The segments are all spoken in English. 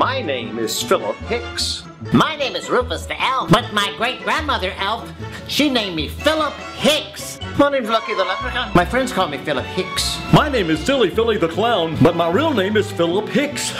My name is Philip Hicks. My name is Rufus the Elf, but my great grandmother Elf, she named me Philip Hicks. My name's Lucky the Leprechaun. My friends call me Philip Hicks. My name is Silly Philly the Clown, but my real name is Philip Hicks.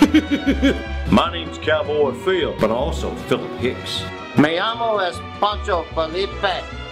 My name's Cowboy Phil, but also Philip Hicks. Me llamo es Pancho Felipe.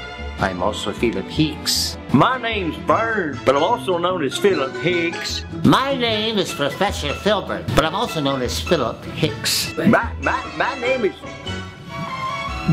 I'm also Philip Hicks. My name's Bird, but I'm also known as Philip Hicks. My name is Professor Filbert, but I'm also known as Philip Hicks. My, my, my name is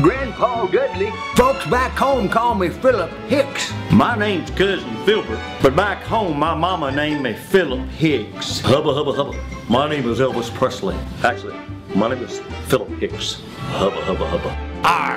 Grandpa Dudley. Folks back home call me Philip Hicks. My name's Cousin Filbert, but back home my mama named me Philip Hicks. Hubba hubba hubba. My name is Elvis Presley. Actually, my name is Philip Hicks. Hubba hubba hubba. Arr!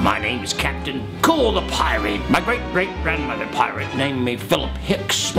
My name is Captain Cool the Pirate. My great great grandmother pirate named me Philip Hicks.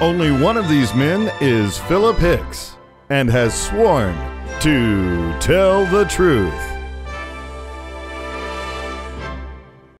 Only one of these men is Philip Hicks and has sworn to tell the truth.